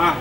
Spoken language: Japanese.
啊